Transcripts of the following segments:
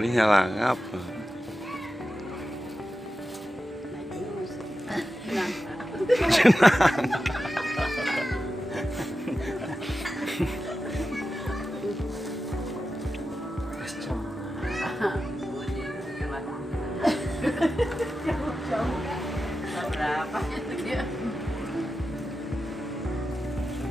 Ini nyalangap. Nah, Berapa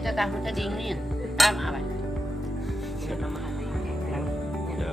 Iya tahu teh dingin. Awan. Ya.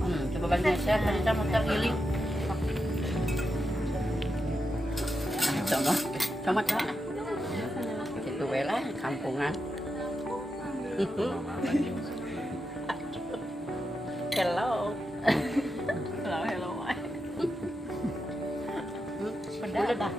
Hmm, coba bantu saya tadi kita muter giling. Ah, Sama, sama cara. Itu bela kampungan. Hello, Pedas dah.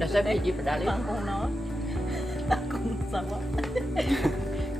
Dasar biji pedalin, Kampung naon? Takung sama.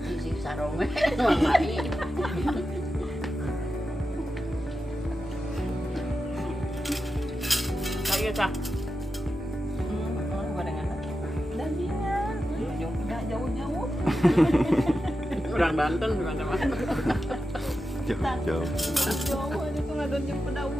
isi sarongnya, mamai. Kayu oh, gorengan. Dagingnya. Jauh jauh jauh-jauh. orang Banten, orang sama. Jauh, jauh. Jauh aja tuh ngadon jeung pedawu.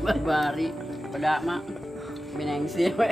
Barbari, pedak mak, binengsi we.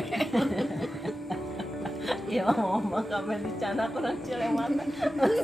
Iya mama kami di cana kurang cilemata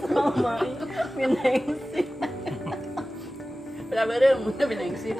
sama minengsi. Pedak berem, binengsi.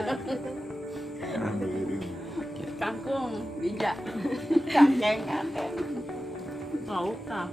Kangkung, bijak, kaceng, kaceng. Tahu kah?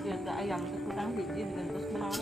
Dia ada ayam kurang biji digentos mau.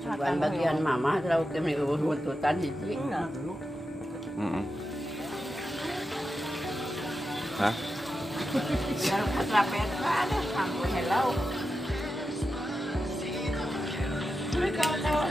Bukan bagian mama, terlalu kami ubun-ubuntutan hiji. Enggak. Mm-mm. Hah? Baru putra Petra ada kamu hello. Mereka tahu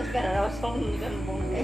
Karena rosong kan bongke.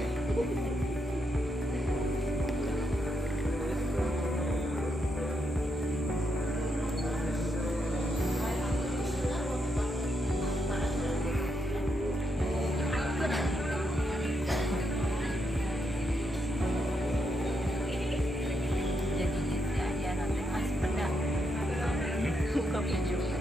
Buka video. Banyak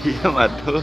Iya, matuh.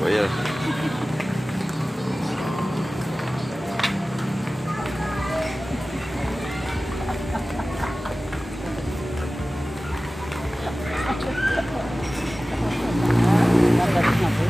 Vậy là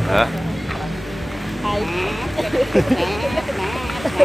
Hả? Hãy subscribe cho kênh Ghiền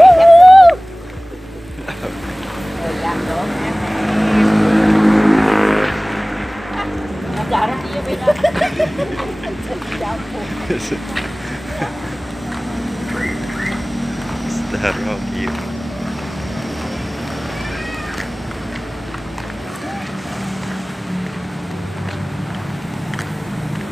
Mì Gõ Để không bỏ lỡ những video hấp dẫn is it? is that wrong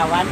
awan.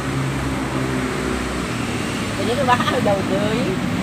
Jadi lu bakal udah.